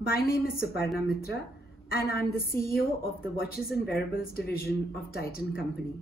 My name is Suparna Mitra and I'm the CEO of the Watches and Wearables division of Titan Company.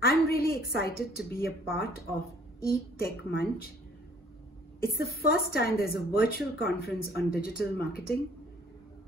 I'm really excited to be a part of Eat TechManch. It's the first time there's a virtual conference on digital marketing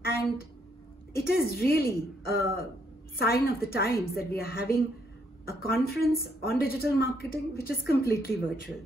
and it is really a sign of the times that we are having a conference on digital marketing which is completely virtual.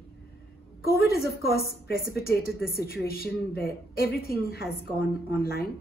COVID has of course precipitated the situation where everything has gone online.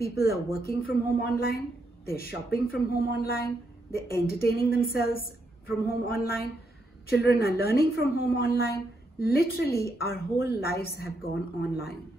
People are working from home online, they're shopping from home online, they're entertaining themselves from home online, children are learning from home online. Literally our whole lives have gone online.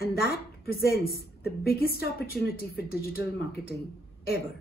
And that presents the biggest opportunity for digital marketing ever.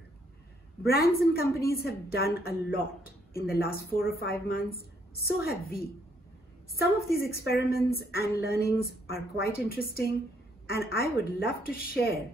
Brands and companies have done a lot in the last four or five months, so have we. Some of these experiments and learnings are quite interesting and I would love to share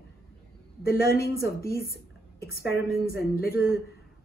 the learnings of these experiments and little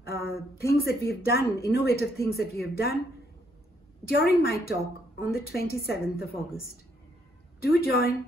uh, things that we've done, innovative things that we have done during my talk on the 27th of August. Do join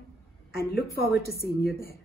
and look forward to seeing you there.